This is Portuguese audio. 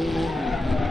Porra.